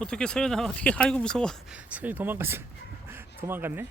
어떻게 서연아 어떻게 아이고 무서워. 서연이 도망갔어. 도망갔네?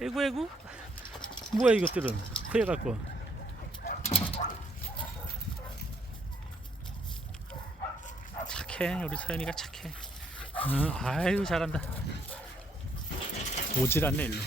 에구 에구? 뭐야 이것들은? 그래갖고. 착해 우리 서연이가 착해. 응, 아이고 잘한다. 오질 않네 일로.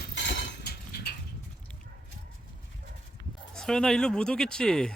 서연아 일로 못 오겠지?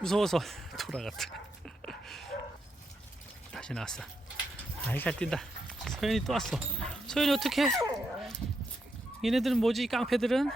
무서워서 돌아갔다. 다시 나왔어 아이 잘 뛴다. 서연이 또 왔어. 서연이 어떡해? 얘네들은 뭐지 이 깡패들은?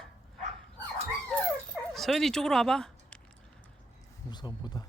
서연이 이쪽으로 와봐. 무서워 뭐다.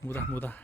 뭐다 뭐다.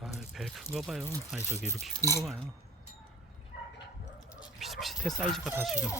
아배 큰거 봐요. 아니 저기 이렇게 큰 거 봐요. 비슷비슷해 사이즈가 다 지금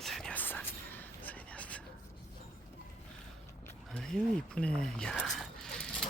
서연이 왔어 서연이 왔어 아유 이쁘네. 야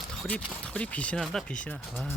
털이 털이 빛이 난다 빛이 나. 와.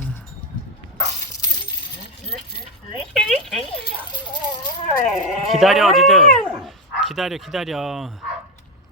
기다려 니들. 기다려 기다려.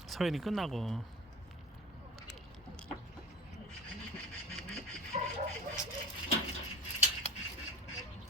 서연이 끝나고.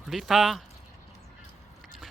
리타.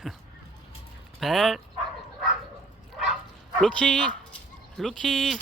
벨. 루키. 루키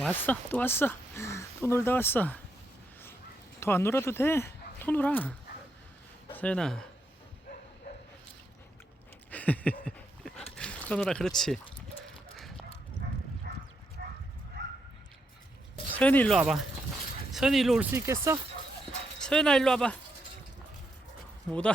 왔어. 또 왔어. 또 놀다 왔어. 더 안 놀아도 돼? 또 놀아. 서연아. 또 놀아 그렇지. 서연이 일로 와봐. 서연이 일로 올 수 있겠어? 서연아 일로 와봐. 뭐다?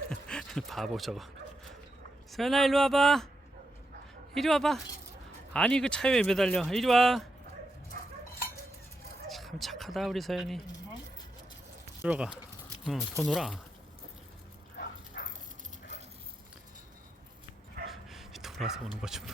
바보 저거. 서연아 일로 와봐. 이리 와봐. 아니 그 차에 매달려? 이리 와 참 착하다 우리 서연이. 들어가. 응더 놀아. 돌아서 오는 거좀.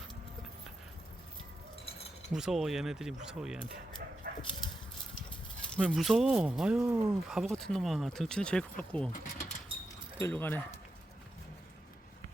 무서워 얘네들이 무서워 얘한테. 왜 무서워? 아유 바보 같은 놈아. 등치는 제일 것 같고. 또 일로 가네.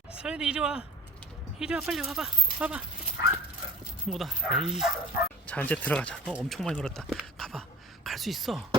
서연이 이리 와. 이리 와 빨리 와봐. 와봐. 뭐다? 에이. 자 이제 들어가자. 어 엄청 많이 놀았다 갈수 있어.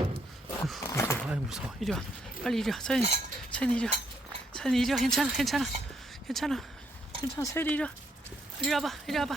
무서워 아유 무서워. 이리 와. 빨리 이리 와. 서연이 서연이 이리 와. 서연이 이리 와. 괜찮아 괜찮아. 괜찮아. 괜찮아. 서연이 이리 와. 이리 와봐 이리 와봐.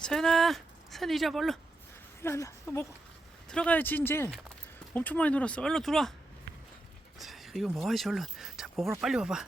서연아 서연이 이리 와봐 얼른. 이리 와 와. 이거 먹어. 들어가야지 이제. 엄청 많이 놀았어. 얼른 들어와. 자, 이거 먹어야지 얼른. 자 먹으러 빨리 와봐.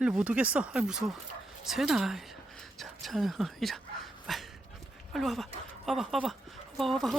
일로 못 오겠어. 아 무서워. 서연아 자, 자 어, 이리 와. 빨리, 빨리 와봐. 와봐 와봐. 와봐 와봐.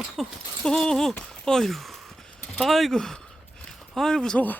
오, 오, 오, 어휴 아이고 아이 무서워.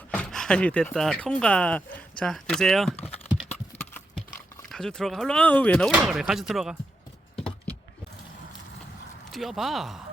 아이 됐다. 통과. 자 드세요. 가져 들어가. 아, 왜나 올라가래? 가져 들어가. 뛰어봐.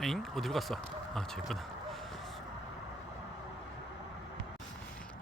에잉 어디로 갔어? 아 저기 있구나.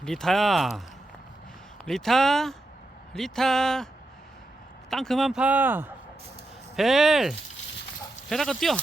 리타야. 리타 리타 땅 그만 파벨 배라가 뛰어.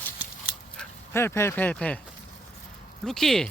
벨 벨 벨 벨. 루키.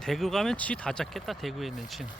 대구 가면 쥐 다 잡겠다 대구에 있는 쥐는.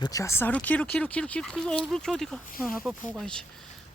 루키 왔어. 루키 루키 루키 루키 루키. 어, 루키 어디가? 어, 아빠 보고 가야지.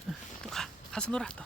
어, 또 가, 가서 놀아 또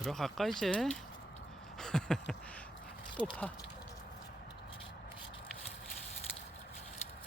들어갈까 이제? 또 파.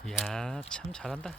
이야 참 잘한다